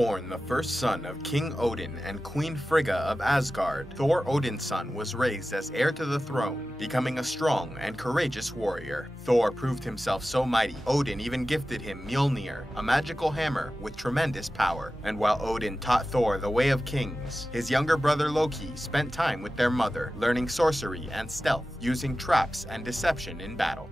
Born the first son of King Odin and Queen Frigga of Asgard, Thor Odinson was raised as heir to the throne, becoming a strong and courageous warrior. Thor proved himself so mighty, Odin even gifted him Mjolnir, a magical hammer with tremendous power. And while Odin taught Thor the way of kings, his younger brother Loki spent time with their mother, learning sorcery and stealth, using traps and deception in battle.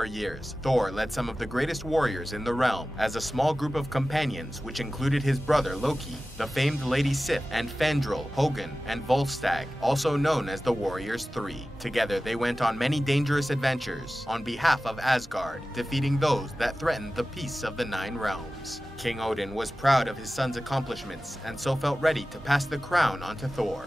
For years, Thor led some of the greatest warriors in the realm as a small group of companions which included his brother Loki, the famed Lady Sif, and Fandral, Hogun, and Volstagg, also known as the Warriors Three. Together, they went on many dangerous adventures on behalf of Asgard, defeating those that threatened the peace of the Nine Realms. King Odin was proud of his son's accomplishments and so felt ready to pass the crown onto Thor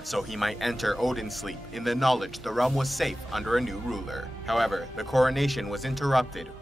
so he might enter Odin's sleep in the knowledge the realm was safe under a new ruler. However, the coronation was interrupted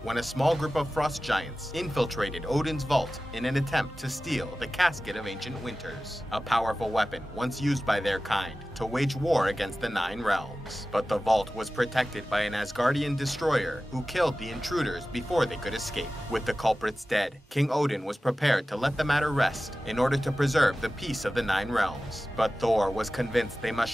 when a small group of frost giants infiltrated Odin's vault in an attempt to steal the Casket of Ancient Winters, a powerful weapon once used by their kind to wage war against the Nine Realms. But the vault was protected by an Asgardian destroyer who killed the intruders before they could escape. With the culprits dead, King Odin was prepared prepared to let the matter rest in order to preserve the peace of the Nine Realms. But Thor was convinced they must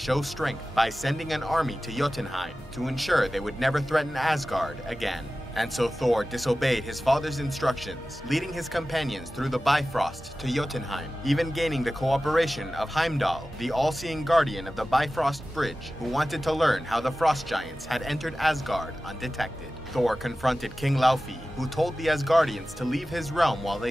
show strength by sending an army to Jotunheim to ensure they would never threaten Asgard again. And so Thor disobeyed his father's instructions, leading his companions through the Bifrost to Jotunheim, even gaining the cooperation of Heimdall, the all-seeing guardian of the Bifrost Bridge, who wanted to learn how the Frost Giants had entered Asgard undetected. Thor confronted King Laufey, who told the Asgardians to leave his realm while they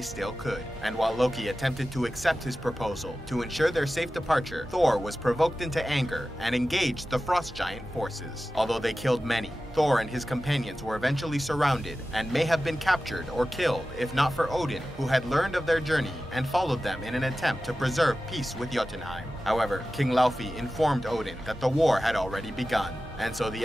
still could. And while Loki attempted to accept his proposal to ensure their safe departure, Thor was provoked into anger and engaged the Frost Giant forces. Although they killed many, Thor and his companions were eventually surrounded and may have been captured or killed if not for Odin, who had learned of their journey and followed them in an attempt to preserve peace with Jotunheim. However, King Laufey informed Odin that the war had already begun, and so the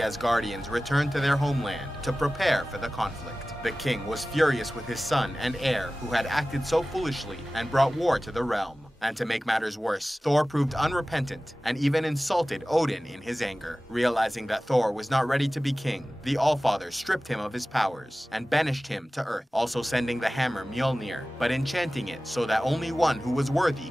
Asgardians returned to their homeland to prepare for the conflict. The king was furious with his son and heir who had acted so foolishly and brought war to the realm. And to make matters worse, Thor proved unrepentant and even insulted Odin in his anger. Realizing that Thor was not ready to be king, the Allfather stripped him of his powers and banished him to Earth, also sending the hammer Mjolnir, but enchanting it so that only one who was worthy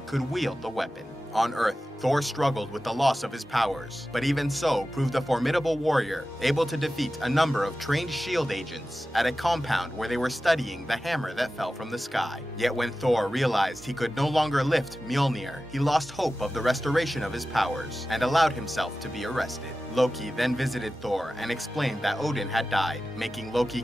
could wield the weapon. On Earth, Thor struggled with the loss of his powers, but even so proved a formidable warrior, able to defeat a number of trained S.H.I.E.L.D. agents at a compound where they were studying the hammer that fell from the sky. Yet when Thor realized he could no longer lift Mjolnir, he lost hope of the restoration of his powers and allowed himself to be arrested. Loki then visited Thor and explained that Odin had died, making Loki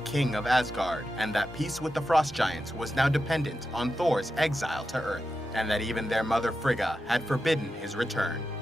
king of Asgard, and that peace with the Frost Giants was now dependent on Thor's exile to Earth and that even their mother Frigga had forbidden his return.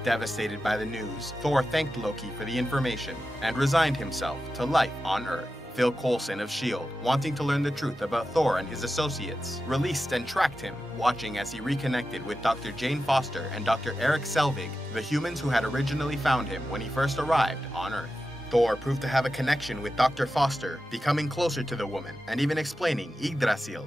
Devastated by the news, Thor thanked Loki for the information and resigned himself to life on Earth. Phil Coulson of S.H.I.E.L.D., wanting to learn the truth about Thor and his associates, released and tracked him, watching as he reconnected with Dr. Jane Foster and Dr. Eric Selvig, the humans who had originally found him when he first arrived on Earth. Thor proved to have a connection with Dr. Foster, becoming closer to the woman, and even explaining Yggdrasil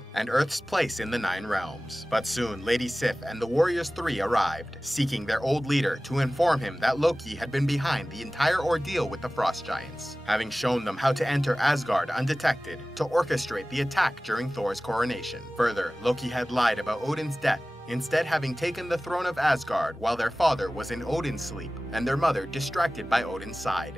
and Earth's place in the Nine Realms. But soon, Lady Sif and the Warriors Three arrived, seeking their old leader to inform him that Loki had been behind the entire ordeal with the Frost Giants, having shown them how to enter Asgard undetected to orchestrate the attack during Thor's coronation. Further, Loki had lied about Odin's death instead having taken the throne of Asgard while their father was in Odin's sleep and their mother distracted by Odin's side.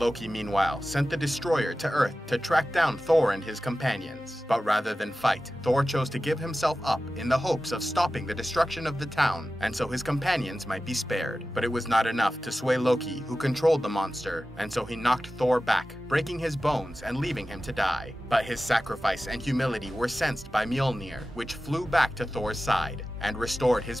Loki, meanwhile, sent the destroyer to Earth to track down Thor and his companions. But rather than fight, Thor chose to give himself up in the hopes of stopping the destruction of the town, and so his companions might be spared. But it was not enough to sway Loki, who controlled the monster, and so he knocked Thor back, breaking his bones and leaving him to die. But his sacrifice and humility were sensed by Mjolnir, which flew back to Thor's side and restored his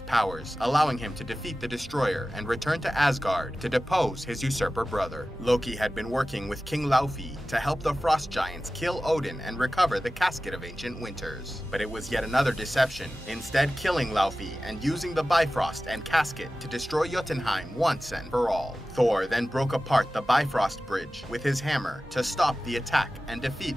powers, allowing him to defeat the destroyer and return to Asgard to depose his usurper brother. Loki had been working with King Laufey to help the Frost Giants kill Odin and recover the Casket of Ancient Winters. But it was yet another deception, instead killing Laufey and using the Bifrost and Casket to destroy Jotunheim once and for all. Thor then broke apart the Bifrost Bridge with his hammer to stop the attack and defeat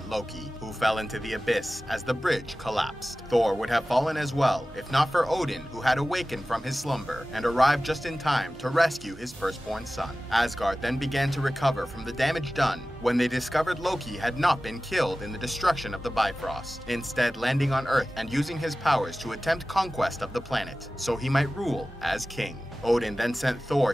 Loki, who fell into the abyss as the bridge collapsed. Thor would have fallen as well if not for Odin, who had awakened from his slumber and arrived just in time to rescue his firstborn son. Asgard then began to recover from the damage done when they discovered Loki had not been killed in the destruction of the Bifrost, instead landing on Earth and using his powers to attempt conquest of the planet so he might rule as king. Odin then sent Thor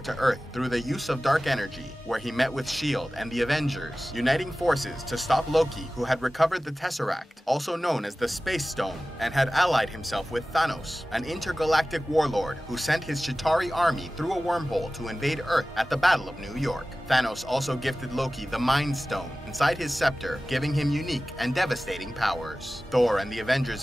to Earth through the use of dark energy, where he met with S.H.I.E.L.D. and the Avengers, uniting forces to stop Loki, who had recovered the Tesseract, also known as the Space Stone, and had allied himself with Thanos, an intergalactic warlord who sent his Chitauri army through a wormhole to invade Earth at the Battle of New York. Thanos also gifted Loki the Mind Stone inside his scepter, giving him unique and devastating powers. Thor and the Avengers,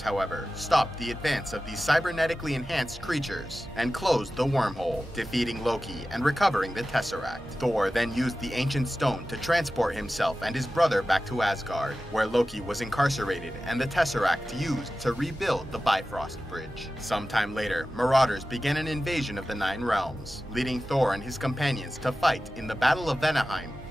however, stopped the advance of these cybernetically enhanced creatures and closed the wormhole defeating Loki and recovering the Tesseract. Thor then used the ancient stone to transport himself and his brother back to Asgard, where Loki was incarcerated and the Tesseract used to rebuild the Bifrost Bridge. Sometime later, marauders began an invasion of the Nine Realms, leading Thor and his companions to fight in the Battle of Vanaheim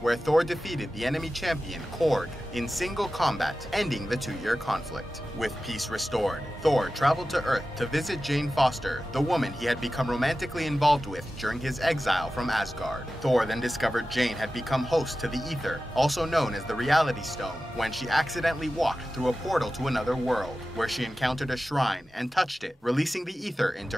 where Thor defeated the enemy champion, Korg, in single combat, ending the two-year conflict. With peace restored, Thor traveled to Earth to visit Jane Foster, the woman he had become romantically involved with during his exile from Asgard. Thor then discovered Jane had become host to the Aether, also known as the Reality Stone, when she accidentally walked through a portal to another world, where she encountered a shrine and touched it, releasing the Aether into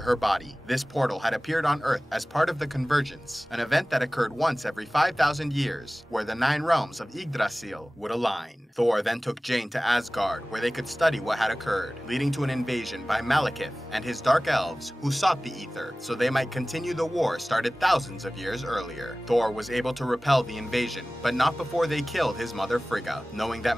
her body. This portal had appeared on Earth as part of the Convergence, an event that occurred once every 5,000 years where the nine realms of Yggdrasil would align. Thor then took Jane to Asgard, where they could study what had occurred, leading to an invasion by Malekith and his Dark Elves, who sought the Aether, so they might continue the war started thousands of years earlier. Thor was able to repel the invasion, but not before they killed his mother Frigga. Knowing that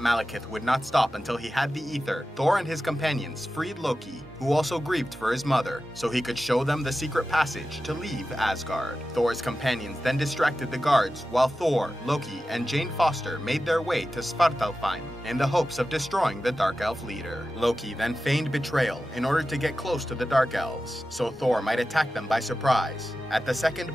Malekith would not stop until he had the Aether, Thor and his companions freed Loki, who also grieved for his mother, so he could show them the secret passage to leave Asgard. Thor's companions then distracted the guards, while Thor, Loki, and Jane Foster made their way to Svartalfheim in the hopes of destroying the Dark Elf leader. Loki then feigned betrayal in order to get close to the Dark Elves, so Thor might attack them by surprise at the Second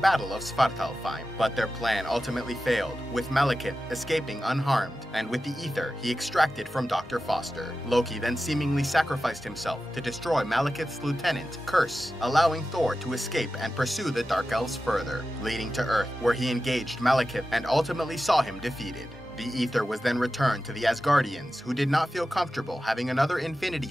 Battle of Svartalfheim. But their plan ultimately failed, with Malekith escaping unharmed, and with the Aether he extracted from Dr. Foster. Loki then seemingly sacrificed himself to destroy Malekith's lieutenant, Kurse, allowing Thor to escape and pursue the Dark Elves further, leading to Earth, where he engaged Malekith and ultimately saw him defeated. The Aether was then returned to the Asgardians, who did not feel comfortable having another Infinity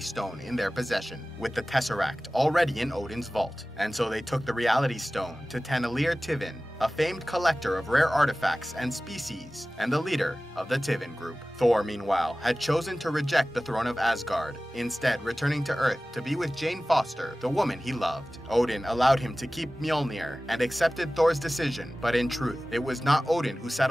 Stone in their possession, with the Tesseract already in Odin's vault, and so they took the Reality Stone to Taneleer Tivan, a famed collector of rare artifacts and species, and the leader of the Tivan group. Thor, meanwhile, had chosen to reject the throne of Asgard, instead returning to Earth to be with Jane Foster, the woman he loved. Odin allowed him to keep Mjolnir and accepted Thor's decision, but in truth, it was not Odin who sat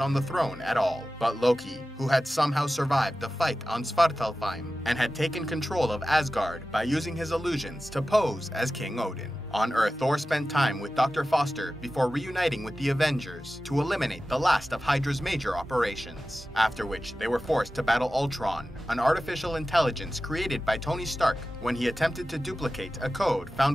on the throne at all, but Loki, who had somehow survived the fight on Svartalfheim and had taken control of Asgard by using his illusions to pose as King Odin. On Earth, Thor spent time with Dr. Foster before reuniting with the Avengers to eliminate the last of Hydra's major operations, after which they were forced to battle Ultron, an artificial intelligence created by Tony Stark when he attempted to duplicate a code found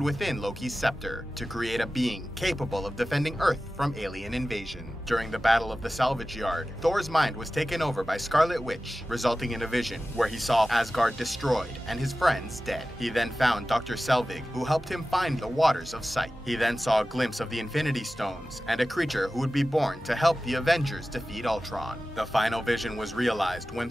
within Loki's scepter to create a being capable of defending Earth from alien invasion. During the Battle of the Salvage Yard, Thor's mind was taken over by Scarlet Witch, resulting in a vision where he saw Asgard destroyed and his friends dead. He then found Dr. Selvig, who helped him find the waters of sight. He then saw a glimpse of the Infinity Stones and a creature who would be born to help the Avengers defeat Ultron. The final vision was realized when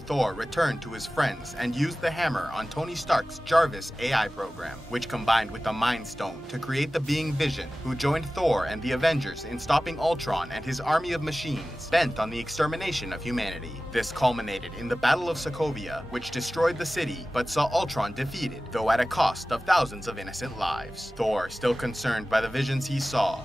Thor returned to his friends and used the hammer on Tony Stark's Jarvis AI program, which combined with the Mind Stone to create the being Vision, who joined Thor and the Avengers in stopping Ultron and his army of machines, bent on the extermination of humanity. This culminated in the Battle of Sokovia, which destroyed the city but saw Ultron defeated, though at a cost of thousands of innocent lives. Thor, still concerned by the visions he saw,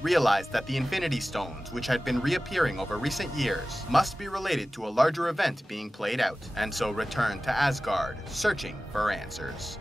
realized that the Infinity Stones, which had been reappearing over recent years, must be related to a larger event being played out, and so returned to Asgard, searching for answers.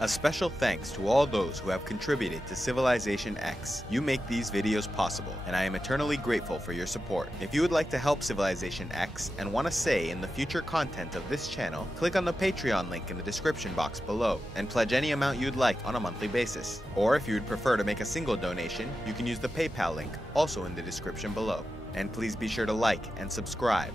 A special thanks to all those who have contributed to Civilization Ex. You make these videos possible, and I am eternally grateful for your support. If you would like to help Civilization Ex and want to say in the future content of this channel, click on the Patreon link in the description box below, and pledge any amount you'd like on a monthly basis. Or if you would prefer to make a single donation, you can use the PayPal link, also in the description below. And please be sure to like and subscribe,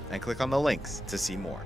and click on the links to see more.